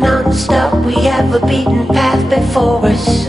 Non-stop we have a beaten path before us.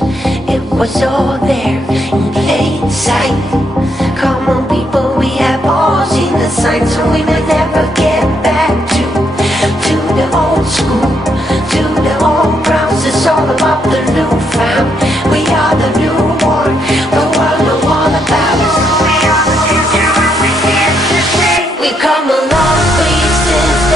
It was all there in plain sight. Come on people, we have all seen the signs So we may never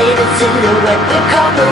faded silhouette. We've come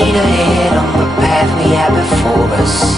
Ahead on the path we have before us.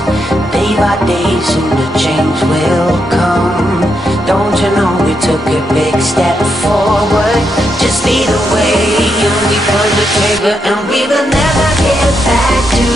Day by day, soon the change will come. Don't you know we took a big step forward? Just lead the way, and we pulled the trigger, and we will never get back to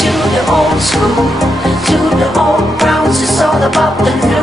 to the old school, to the old grounds. It's all about the new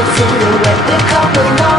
at the faded